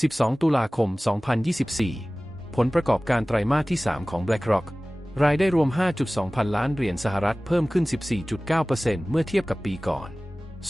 12 ตุลาคม 2024 ผลประกอบการไตรมาสที่ 3 ของ BlackRock รายได้รวม 5.2 พันล้านเหรียญสหรัฐเพิ่มขึ้น 14.9%เมื่อเทียบกับปีก่อน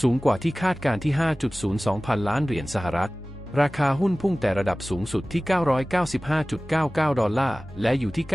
สูงกว่าที่คาดการที่ 5.02 พันล้านเหรียญสหรัฐ ราคาหุ้นพุ่งแต่ระดับสูงสุดที่ 995.99 ดอลลาร์ และอยู่ที่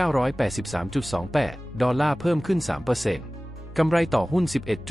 983.28 ดอลลาร์เพิ่มขึ้น 3%กำไรต่อหุ้น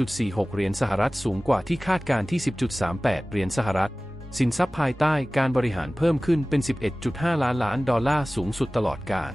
11.46 เหรียญสหรัฐสูงกว่าที่คาดการที่ 10.38 เหรียญสหรัฐ สินทรัพย์ภายใต้การบริหารเพิ่มขึ้นเป็น 11.5 ล้านล้านดอลลาร์สูงสุดตลอดการ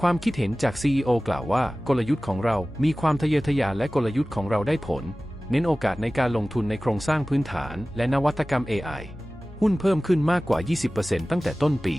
ความคิดเห็นจาก CEO กล่าวว่ากลยุทธ์ของเรามีความทะเยอทะยานและกลยุทธ์ของเราได้ผล เน้นโอกาสในการลงทุนในโครงสร้างพื้นฐานและนวัตกรรม AI หุ้นเพิ่มขึ้นมากกว่า 20%ตั้งแต่ต้นปี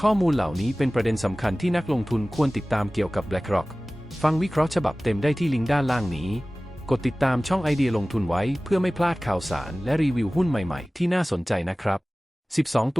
ข้อมูลเหล่านี้เป็นประเด็นสำคัญที่นักลงทุนควรติดตามเกี่ยวกับ BlackRock ฟังวิเคราะห์ฉบับเต็มได้ที่ลิงก์ด้านล่างนี้ กดติดตามช่องไอเดียลงทุนไว้เพื่อไม่พลาดข่าวสารและรีวิวหุ้นใหม่ๆ ที่น่าสนใจนะครับ 12